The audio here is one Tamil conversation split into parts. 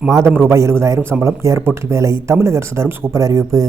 மாதம் ரூபாய் எழுபதாயிரம் சம்பளம் ஏர்போர்ட்டில் வேலை. தமிழக அரசு தரும் சூப்பர் அறிவிப்பு.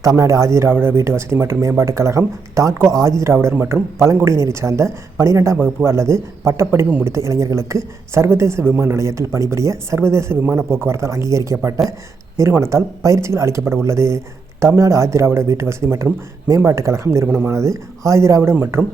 தமிழ்நாடு ஆதி திராவிடர் வீட்டு வசதி மற்றும் மேம்பாட்டுக் கழகம் தாட்கோ ஆதி திராவிடர் மற்றும் பழங்குடியினரை சார்ந்த பனிரெண்டாம் வகுப்பு அல்லது பட்டப்படிப்பு முடித்த இளைஞர்களுக்கு சர்வதேச விமான நிலையத்தில் பணிபுரிய சர்வதேச விமான போக்குவரத்தால் அங்கீகரிக்கப்பட்ட நிறுவனத்தால் பயிற்சிகள் அளிக்கப்பட உள்ளது. தமிழ்நாடு ஆதி திராவிடர் வீட்டு வசதி மற்றும் மேம்பாட்டுக் கழகம் நிறுவனமானது ஆதி திராவிடர் மற்றும்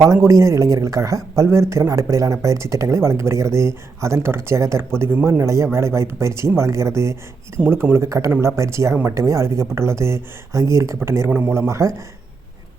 பழங்குடியினர் இளைஞர்களுக்காக பல்வேறு திறன் அடிப்படையிலான பயிற்சி திட்டங்களை வழங்கி வருகிறது. அதன் தொடர்ச்சியாக தற்போது விமான நிலைய வேலைவாய்ப்பு பயிற்சியும் வழங்குகிறது. இது முழுக்க முழுக்க கட்டணமில்லா பயிற்சியாக மட்டுமே அறிவிக்கப்பட்டுள்ளது. அங்கீகரிக்கப்பட்ட நிறுவனம் மூலமாக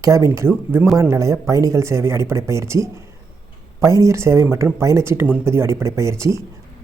கேபின் கிரூ விமான நிலைய பயணிகள் சேவை அடிப்படை பயிற்சி பயணியர் சேவை மற்றும் பயணச்சீட்டு முன்பதிவு அடிப்படை பயிற்சி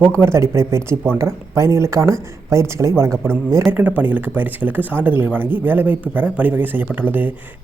போக்குவரத்து அடிப்படை பயிற்சி போன்ற பயணிகளுக்கான பயிற்சிகளை வழங்கப்படும். மேற்கண்ட பணிகளுக்கு பயிற்சிகளுக்கு சான்றிதழ்களை வழங்கி வேலைவாய்ப்பு பெற வழிவகை செய்யப்பட்டுள்ளது.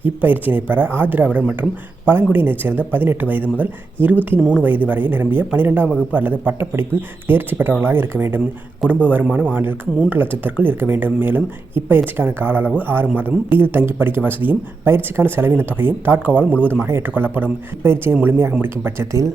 இப்பயிற்சியினை பெற ஆதிராவிடர் மற்றும் பழங்குடியினைச் சேர்ந்த பதினெட்டு வயது முதல் இருபத்தி மூணு வயது வரை நிரம்பிய பன்னிரெண்டாம் வகுப்பு அல்லது பட்டப்படிப்பு தேர்ச்சி பெற்றவர்களாக இருக்க வேண்டும். குடும்ப வருமானம் ஆண்டிற்கு மூன்று லட்சத்திற்குள் இருக்க வேண்டும். மேலும் இப்பயிற்சிக்கான கால அளவு ஆறு மாதமும் வீட்டில் தங்கி படிக்க வசதியும் பயிற்சிக்கான செலவின தொகையும் தாட்கோவால் முழுவதுமாக ஏற்றுக்கொள்ளப்படும். இப்பயிற்சியை முழுமையாக முடிக்கும் பட்சத்தில்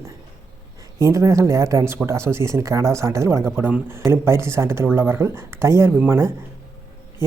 International Air Transport Association Canada சான்றிதழ் வழங்கப்படும். மேலும் பயிற்சி சான்றிதழ் உள்ளவர்கள் தனியார் விமான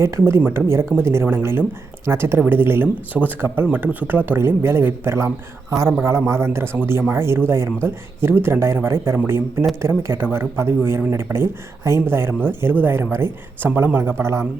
ஏற்றுமதி மற்றும் இறக்குமதி நிறுவனங்களிலும் நட்சத்திர விடுதிகளிலும் சொகுசு கப்பல் மற்றும் சுற்றுலாத்துறையிலும் வேலைவாய்ப்பு பெறலாம். ஆரம்பகால மாதாந்திர சமுதியமாக இருபதாயிரம் முதல் இருபத்தி ரெண்டாயிரம் வரை பெற முடியும். பின்னர் திறமைக்கேற்றவாறு பதவி உயர்வின் அடிப்படையில் ஐம்பதாயிரம் முதல் எழுபதாயிரம் வரை சம்பளம் வழங்கப்படலாம்.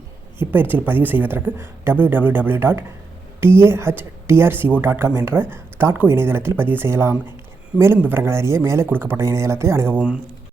இப்பயிற்சியில் பதிவு செய்வதற்கு W W W dot TAHDCO dot com என்ற தாட்கோ இணையதளத்தில் பதிவு செய்யலாம். மேலும் விவரங்கள் அறிய மேலே கொடுக்கப்பட்ட இணையதளத்தை அணுகவும்.